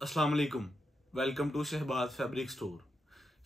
अस्सलाम वालेकुम welcome to Shahbaz fabric store.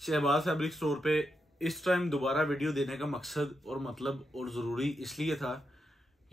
Shahbaz fabric store पे इस टाइम दोबारा वीडियो देने का मकसद और मतलब और ज़रूरी इसलिए था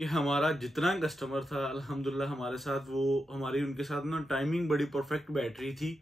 कि हमारा जितना कस्टमर था, अल्हम्दुलिल्लाह हमारे साथ वो, हमारी उनके साथ ना टाइमिंग बड़ी परफेक्ट बैठ रही थी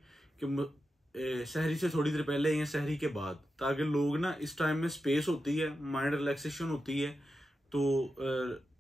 कि शहरी से थोड़ी देर पहले या शहरी के बाद। ताकि लोग ना इस टाइम में स्पेस होती है माइंड रिलैक्सेशन होती है तो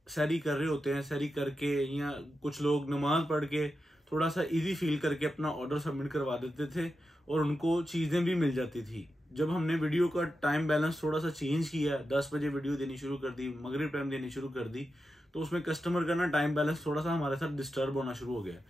सहरी कर रहे होते हैं सहरी करके या कुछ लोग नमाज़ पढ़ के थोड़ा सा इजी फील करके अपना ऑर्डर सबमिट करवा देते थे और उनको चीज़ें भी मिल जाती थी। जब हमने वीडियो का टाइम बैलेंस थोड़ा सा चेंज किया, दस बजे वीडियो देनी शुरू कर दी मगरब टाइम देनी शुरू कर दी तो उसमें कस्टमर का ना टाइम बैलेंस थोड़ा सा हमारे साथ डिस्टर्ब होना शुरू हो गया।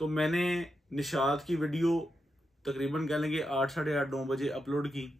तो मैंने निशाद की वीडियो तकरीबन कह लेंगे आठ, साढ़े आठ, नौ बजे अपलोड की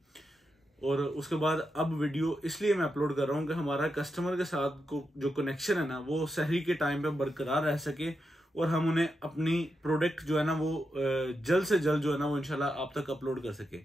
और उसके बाद अब वीडियो इसलिए मैं अपलोड कर रहा हूँ कि हमारा कस्टमर के साथ को जो कनेक्शन है ना, वो शहरी के टाइम पे बरकरार रह सके और हम उन्हें अपनी प्रोडक्ट जो है ना वो जल्द से जल्द जो है ना वो इनशाला आप तक अपलोड कर सके।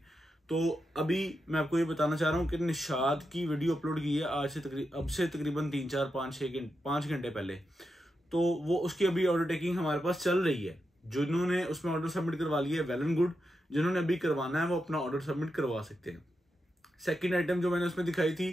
तो अभी मैं आपको ये बताना चाह रहा हूँ कि निषाद की वीडियो अपलोड की है आज से तकरीब अब से तकरीबन तीन, चार, पाँच छः घंटे पाँच घंटे पहले। तो वो उसकी अभी ऑर्डर टेकिंग हमारे पास चल रही है। जिन्होंने उसमें ऑर्डर सबमिट करवा लिया है वेल एंड गुड जिन्होंने अभी करवाना है, वो अपना ऑर्डर सबमिट करवा सकते हैं। सेकेंड आइटम जो मैंने उसमें दिखाई थी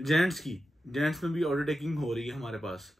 जेंट्स की। जेंट्स में भी ऑर्डर टेकिंग हो रही है हमारे पास।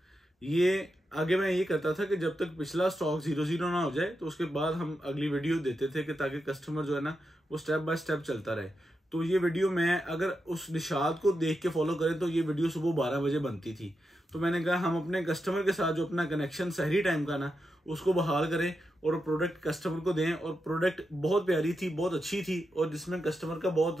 ये आगे मैं ये करता था कि जब तक पिछला स्टॉक ज़ीरो ज़ीरो ना हो जाए तो उसके बाद हम अगली वीडियो देते थे कि ताकि कस्टमर जो है ना, वो स्टेप बाय स्टेप चलता रहे। तो ये वीडियो मैं अगर उस निशाद को देख के फॉलो करें तो ये वीडियो सुबह बारह बजे बनती थी। तो मैंने कहा, हम अपने कस्टमर के साथ जो अपना कनेक्शन शहरी टाइम का ना, उसको बहाल करें और प्रोडक्ट कस्टमर को दें। और प्रोडक्ट बहुत प्यारी थी, बहुत अच्छी थी और जिसमें कस्टमर का बहुत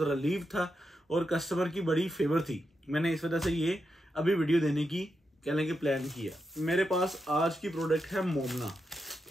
रिलीव था और कस्टमर की बड़ी फेवर थी। मैंने इस वजह से ये अभी वीडियो देने की कह लेंगे प्लान किया। मेरे पास आज की प्रोडक्ट है मोमना,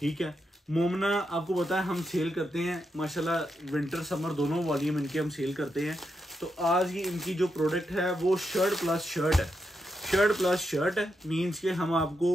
ठीक है? मोमना, आपको पता है, हम सेल करते हैं, माशाल्लाह विंटर समर दोनों वॉल्यूम इनके हम सेल करते हैं। तो आज की इनकी जो प्रोडक्ट है, वो शर्ट प्लस शर्ट है। शर्ट प्लस शर्ट है मीन्स के हम आपको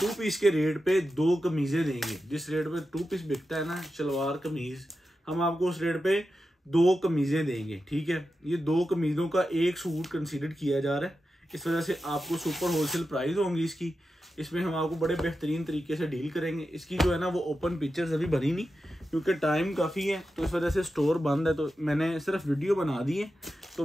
टू पीस के रेट पे दो कमीज़ें देंगे। जिस रेट पे टू पीस बिकता है ना शलवार कमीज़, हम आपको उस रेट पे दो कमीज़ें देंगे, ठीक है? ये दो कमीज़ों का एक सूट कंसिडर किया जा रहा है। इस वजह से आपको सुपर होलसेल प्राइस होंगी इसकी। इसमें हम आपको बड़े बेहतरीन तरीके से डील करेंगे। इसकी जो है ना, वो ओपन पिक्चर्स अभी बनी नहीं, क्योंकि टाइम काफ़ी है तो इस वजह से स्टोर बंद है। तो मैंने सिर्फ़ वीडियो बना दी है तो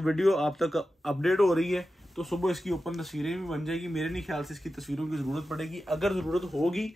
वीडियो आप तक अपडेट हो रही है तो सुबह इसकी ओपन तस्वीरें भी बन जाएगी। मेरे नहीं ख्याल से इसकी तस्वीरों की ज़रूरत पड़ेगी। अगर ज़रूरत होगी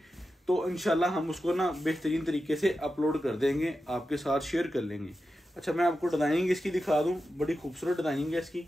तो इनशाला हम उसको ना बेहतरीन तरीके से अपलोड कर देंगे, आपके साथ शेयर कर लेंगे। अच्छा मैं आपको डिज़ाइनिंग इसकी दिखा दूँ। बड़ी खूबसूरत डिज़ाइनिंग है इसकी।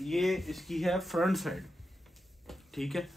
ये इसकी है फ्रंट साइड ठीक है?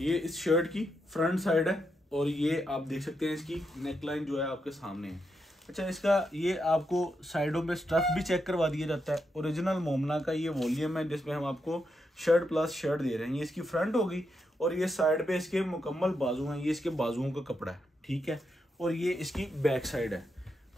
ये इस शर्ट की फ्रंट साइड है और ये आप देख सकते हैं इसकी नेकलाइन जो है आपके सामने है। अच्छा इसका ये आपको साइडों पे स्टफ़ भी चेक करवा दिया जाता है। ओरिजिनल मोमना का ये वॉल्यूम है जिसमें हम आपको शर्ट प्लस शर्ट दे रहे हैं। ये इसकी फ्रंट होगी और ये साइड पे इसके मुकम्मल बाजू हैं। ये इसके बाजुओं का कपड़ा है। ठीक है? और ये इसकी बैक साइड है।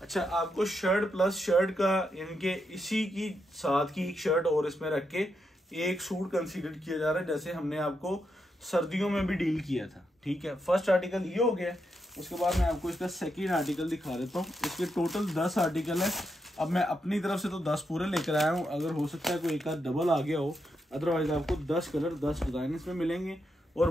अच्छा आपको शर्ट प्लस शर्ट का यानी कि इसी की साथ की एक शर्ट और इसमें रख के एक सूट कंसीडर किया जा रहा है, जैसे हमने आपको सर्दियों में भी डील किया था, ठीक है? फ़र्स्ट आर्टिकल ये हो गया, उसके बाद मैं आपको इसका सेकेंड आर्टिकल दिखा देता हूँ। इसके टोटल दस आर्टिकल है। अब मैं अपनी तरफ़ से तो दस पूरे लेकर आया हूँ। अगर हो सकता है कोई एक आध डबल आ गया हो अदरवाइज़ आपको दस कलर दस डिज़ाइन इसमें मिलेंगे। और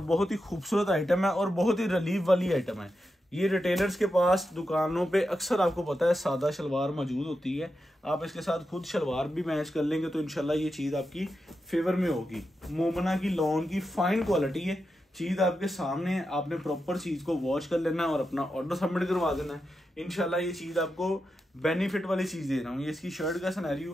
बहुत ही खूबसूरत आइटम है और बहुत ही रिलीफ वाली आइटम है। ये रिटेलर्स के पास दुकानों पे अक्सर आपको पता है सादा शलवार मौजूद होती है। आप इसके साथ खुद शलवार भी मैच कर लेंगे तो इनशाला ये चीज़ आपकी फेवर में होगी। मोमना की लॉन की फाइन क्वालिटी है। चीज़ आपके सामने है, आपने प्रॉपर चीज़ को वॉच कर लेना है और अपना ऑर्डर सबमिट करवा देना है। इनशाला ये चीज़ आपको बेनिफिट वाली चीज़ दे रहा हूँ। ये इसकी शर्ट का सनैरियो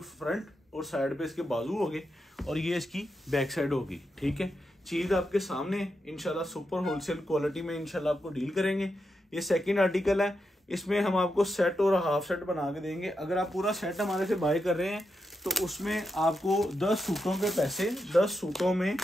फ्रंट और साइड पे इसके बाजू हो गए और ये इसकी बैक साइड होगी, ठीक है? चीज़ आपके सामने इनशाला सुपर होलसेल क्वालिटी में इनशाला आपको डील करेंगे। ये सेकेंड आर्टिकल है। इसमें हम आपको सेट और हाफ़ सेट बना के देंगे। अगर आप पूरा सेट हमारे से बाय कर रहे हैं तो उसमें आपको 10 सूटों के पैसे 10 सूटों में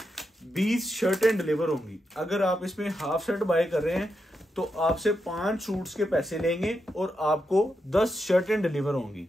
20 शर्टें डिलीवर होंगी। अगर आप इसमें हाफ़ सेट बाय कर रहे हैं तो आपसे पाँच सूट्स के पैसे लेंगे और आपको 10 शर्टें डिलीवर होंगी।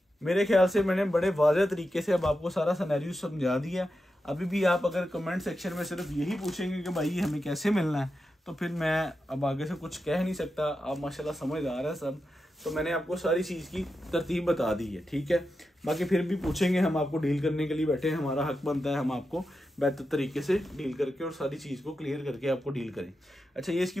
मेरे ख्याल से मैंने बड़े वाजह तरीके से अब आपको सारा सनैरियो समझा दिया। अभी भी आप अगर कमेंट सेक्शन में सिर्फ़ यही पूछेंगे कि भाई, हमें कैसे मिलना है? तो फिर मैं अब आगे से कुछ कह नहीं सकता। आप माशाल्लाह समझ आ रहा है सब। तो मैंने आपको सारी चीज़ की तरतीब बता दी है, ठीक है? बाकी फिर भी पूछेंगे, हम आपको डील करने के लिए बैठे हैं। हमारा हक बनता है हम आपको बेहतर तरीके से डील करके और सारी चीज़ को क्लियर करके आपको डील करें। अच्छा ये इसकी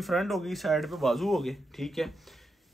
फ्रंट होगी, साइड पे बाजू हो गए ठीक है?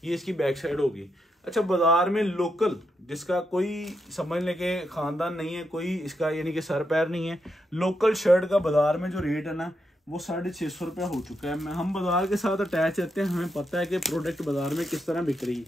ये इसकी बैक साइड होगी। अच्छा बाज़ार में लोकल, जिसका कोई समझ लेके खानदान नहीं है, कोई इसका यानी कि सर पैर नहीं है, लोकल शर्ट का बाज़ार में जो रेट है ना वो साढ़े छः सौ रुपया हो चुका है। हम बाज़ार के साथ अटैच रहते हैं। हमें पता है कि प्रोडक्ट बाज़ार में किस तरह बिक रही है।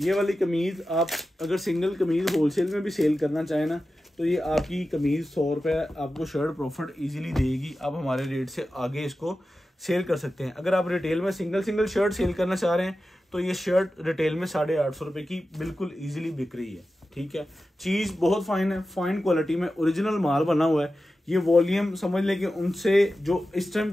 ये वाली कमीज़ आप, अगर सिंगल कमीज़ होलसेल में भी सेल करना चाहें ना तो ये आपकी कमीज़ सौ रुपये आपको शर्ट प्रॉफिट ईजिली देगी। आप हमारे रेट से आगे इसको सेल कर सकते हैं। अगर आप रिटेल में सिंगल सिंगल शर्ट सेल करना चाह रहे हैं तो ये शर्ट रिटेल में साढ़े आठ सौ रुपये की बिल्कुल ईजिली बिक रही है। ठीक है? चीज़ बहुत फाइन है फाइन क्वालिटी में ओरिजिनल माल बना हुआ है। ये वॉल्यूम समझ लें कि उनसे जो इस टाइम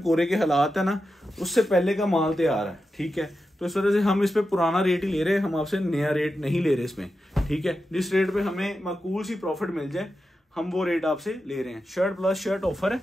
कोरे के हालात है ना, उससे पहले का माल तैयार है, ठीक है? तो इस वजह से हम इस पे पुराना रेट ही ले रहे हैं, हम आपसे नया रेट नहीं ले रहे इसमें, ठीक है? जिस रेट पे हमें मकूल सी प्रॉफिट मिल जाए, हम वो रेट आपसे ले रहे हैं। शर्ट प्लस शर्ट ऑफ़र है।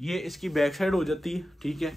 ये इसकी बैक साइड हो जाती है, ठीक है?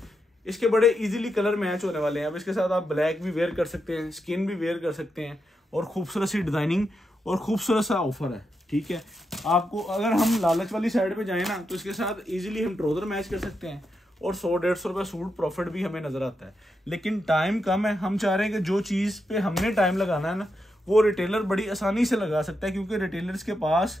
इसके बड़े इजीली कलर मैच होने वाले हैं। अब इसके साथ आप ब्लैक भी वेयर कर सकते हैं स्किन भी वेयर कर सकते हैं और खूबसूरत सी डिज़ाइनिंग और खूबसूरत सा ऑफ़र है, ठीक है? आपको अगर हम लालच वाली साइड पे जाए ना तो इसके साथ इजीली हम ट्रोजर मैच कर सकते हैं और सौ डेढ़ सौ रुपये सूट प्रॉफिट भी हमें नज़र आता है। लेकिन टाइम कम है। हम चाह रहे हैं कि जो चीज़ पे हमने टाइम लगाना है ना, वो रिटेलर बड़ी आसानी से लगा सकता है, क्योंकि रिटेलर्स के पास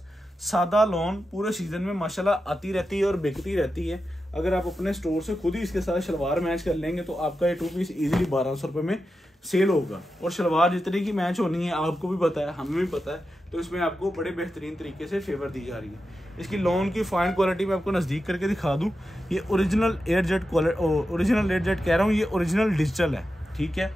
सादा लोन पूरे सीज़न में माशाल्लाह आती रहती है और बिकती रहती है। अगर आप अपने स्टोर से खुद ही इसके साथ शलवार मैच कर लेंगे तो आपका ये टू पीस इजीली बारह सौ रुपये में सेल होगा। और शलवार जितनी की मैच होनी है, आपको भी पता है, हमें भी पता है तो इसमें आपको बड़े बेहतरीन तरीके से फेवर दी जा रही है। इसकी लोन की फाइन क्वालिटी में आपको नज़दीक करके दिखा दूँ। ये original air jet original air jet कह रहा हूँ, ये ओरिजिनल डिजिटल है, ठीक है?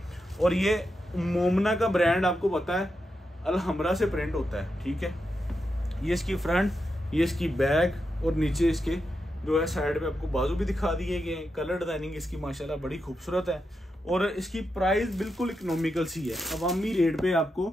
और ये मोमना का ब्रांड आपको पता है, अलहमरा से प्रिंट होता है, ठीक है? ये इसकी फ्रंट ये इसकी बैक और नीचे इसके जो है साइड पे आपको बाजू भी दिखा दिए गए हैं। कलर डिज़ाइनिंग इसकी माशाल्लाह बड़ी खूबसूरत है। और इसकी प्राइस बिल्कुल इकोनॉमिकल सी है। अवामी रेट पे आपको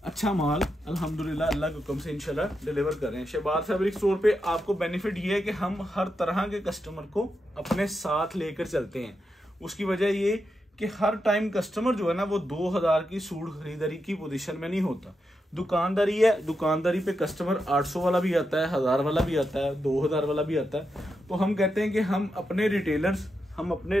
अच्छा माल, अल्हम्दुलिल्लाह, अल्लाह के हुक्म से इंशाल्लाह डिलीवर कर रहे हैं। शहबाज फैब्रिक स्टोर पे आपको बेनिफिट ये है कि हम हर तरह के कस्टमर को अपने साथ लेकर चलते हैं। उसकी वजह ये कि हर टाइम कस्टमर जो है ना, वो दो हज़ार की सूट खरीदारी की पोजीशन में नहीं होता। दुकानदारी है, दुकानदारी पे कस्टमर 800 वाला भी आता है, हज़ार वाला भी आता है 2000 वाला भी आता है। तो हम कहते हैं कि हम अपने रिटेलर्स हम अपने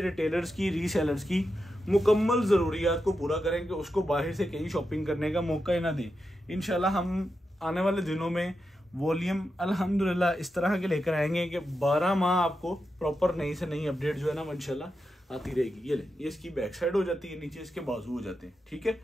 रिटेलर्स की रीसेलर्स की मुकम्मल ज़रूरियात को पूरा करें कि उसको बाहर से कहीं शॉपिंग करने का मौका ही ना दें। इन हम आने वाले दिनों में वॉल्यूम अल्हम्दुलिल्लाह इस तरह के लेकर आएँगे कि 12 माह आपको प्रॉपर नई से नई अपडेट जो है ना इंशाल्लाह आती रहेगी। ये ले, ये इसकी बैक साइड हो जाती है, नीचे इसके बाजू हो जाते हैं, ठीक है?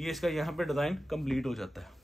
ये इसका यहाँ पे डिज़ाइन कंप्लीट हो जाता है।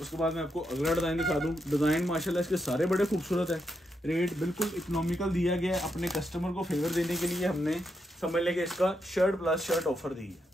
उसके बाद मैं आपको अगला डिज़ाइन दिखा दूँ। डिज़ाइन माशाल्लाह, इसके सारे बड़े खूबसूरत है। रेट बिल्कुल इकोनॉमिकल दिया गया है अपने कस्टमर को फेवर देने के लिए। हमने समझ लें कि इसका शर्ट प्लस शर्ट ऑफ़र दी है।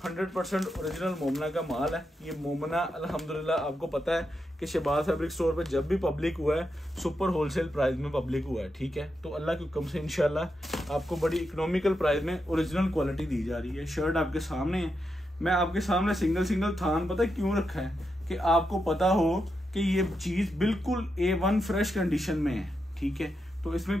हंड्रेड परसेंट ओरिजिनल मोमना का माल है। ये मोमना अल्हम्दुलिल्लाह, आपको पता है कि शहबाज फैब्रिक स्टोर पर जब भी पब्लिक हुआ है सुपर होलसेल प्राइस में पब्लिक हुआ है, ठीक है? तो अल्लाह के हुक्म से इनशाला आपको बड़ी इकोनॉमिकल प्राइस में ओरिजिनल क्वालिटी दी जा रही है। शर्ट आपके सामने है। मैं आपके सामने सिंगल सिंगल थान पता क्यों रखा है? कि आपको पता हो कि ये चीज़ बिल्कुल ए वन फ्रेश कंडीशन में है, ठीक है? तो इसमें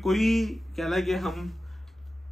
कोई है कि हम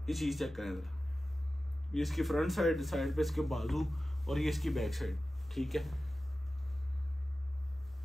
ये चीज़ चेक करें ये इसकी फ्रंट साइड साइड पे इसके बाजू और ये इसकी बैक साइड ठीक है?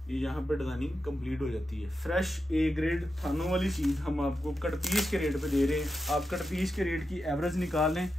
ये यहाँ पे डिज़ाइनिंग कंप्लीट हो जाती है। फ्रेश ए ग्रेड थानों वाली चीज़ हम आपको कट पीस के रेट पे दे रहे हैं। आप कट पीस के रेट की एवरेज निकाल लें।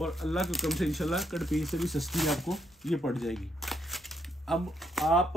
और अल्लाह के कम से इंशाल्लाह कटपीस से भी सस्ती आपको ये पड़ जाएगी। अब आप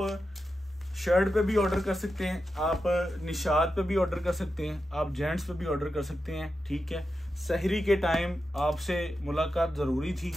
शर्ट पे भी ऑर्डर कर सकते हैं, आप निशात पे भी ऑर्डर कर सकते हैं, आप जेंट्स पे भी ऑर्डर कर सकते हैं, ठीक है? सहरी के टाइम आपसे मुलाकात ज़रूरी थी।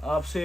आपसे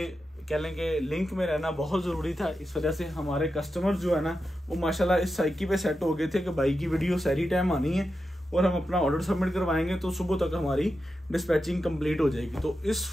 कह लेंगे लिंक में रहना बहुत ज़रूरी था। इस वजह से हमारे कस्टमर जो है ना, वो माशाल्लाह इस साइकी पे सेट हो गए थे कि भाई की वीडियो सहरी टाइम आनी है। और हम अपना ऑर्डर सबमिट करवाएँगे तो सुबह तक हमारी डिस्पैचिंग कंप्लीट हो जाएगी। तो इस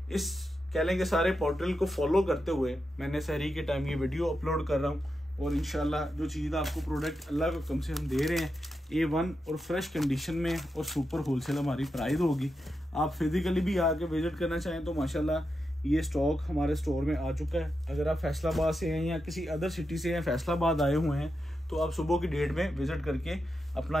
इस कह लेंगे सारे पोर्टल को फॉलो करते हुए मैंने सहरी के टाइम ये वीडियो अपलोड कर रहा हूँ और इनशाला जो चीज़ आपको प्रोडक्ट अल्लाह को कम से हम दे रहे हैं ए वन और फ्रेश कंडीशन में और सुपर होलसेल हमारी प्राइस होगी। आप फिजिकली भी आके विज़िट करना चाहें तो माशाल्लाह ये स्टॉक हमारे स्टोर में आ चुका है। अगर आप फैसलाबाद से हैं या किसी अदर सिटी से हैं, फैसलाबाद आए हुए हैं तो आप सुबह की डेट में विज़िट करके अपना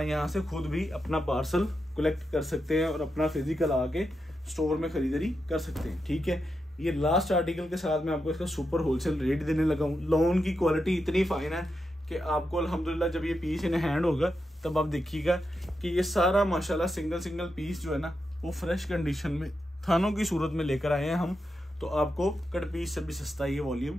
यहाँ से खुद भी अपना पार्सल कलेक्ट कर सकते हैं और अपना फ़िज़िकल आके स्टोर में खरीदारी कर सकते हैं। ठीक है? ये लास्ट आर्टिकल के साथ मैं आपको इसका सुपर होलसेल रेट देने लगा हूँ। लोन की क्वालिटी इतनी फाइन है कि आपको अल्हम्दुलिल्लाह जब ये पीस इन हैंड होगा, तब आप देखिएगा कि ये सारा माशाल्लाह सिंगल सिंगल पीस जो है ना, वो फ्रेश कंडीशन में, थानों की सूरत में लेकर आए हैं हम। तो आपको कट पीस से भी सस्ता ये वॉल्यूम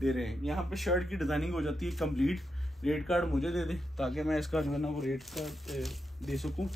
दे रहे हैं। यहाँ पे शर्ट की डिज़ाइनिंग हो जाती है कंप्लीट रेट कार्ड मुझे दे दें, ताकि मैं इसका जो है ना वो रेट कार्ड दे सकूँ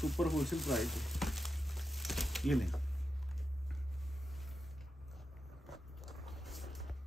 सुपर होलसेल प्राइस ये लें।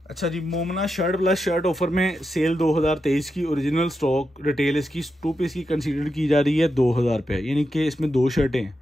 अच्छा जी, Momna shirt plus shirt offer में सेल 2023 की ओरिजिनल स्टॉक रिटेल इसकी टू पीस की कंसीडर की जा रही है दो हज़ार रुपये यानी कि इसमें दो शर्टें हैं।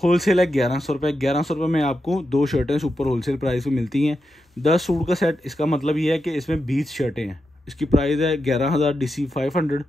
होल सेल है ग्यारह सौ रुपये ग्यारह सौ रुपये में आपको दो शर्टें सुपर होल सेल प्राइस में मिलती हैं। दस सूट का सेट इसका मतलब ये है कि इसमें बीस शर्टें हैं। इसकी प्राइस है ग्यारह हज़ार डी सी फाइव हंड्रेड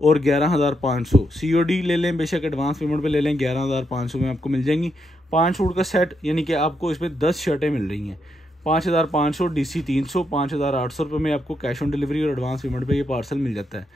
और ग्यारह हज़ार पाँच सौ। सी ओ डी ले लें, बेशक एडवांस पेमेंट पे ले लें, ग्यारह हज़ार पाँच सौ में आपको मिल जाएँगी। पाँच सूट का सेट यानी कि आपको इसमें दस शर्टें मिल रही हैं। पाँच हज़ार पाँच सौ डी सी तीन सौ, पाँच हज़ार आठ सौ रुपये में आपको कैश ऑन डिलीवरी और एडवांस पेमेंट पे ये पार्सल मिल जाता है।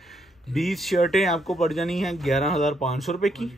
बीस शर्टें आपको पड़ जानी हैं ग्यारह हज़ार पाँच सौ रुपये की।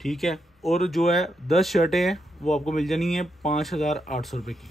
ठीक है? और जो है दस शर्टें हैं, वो आपको मिल जानी है पाँच हज़ार आठ सौ रुपये की।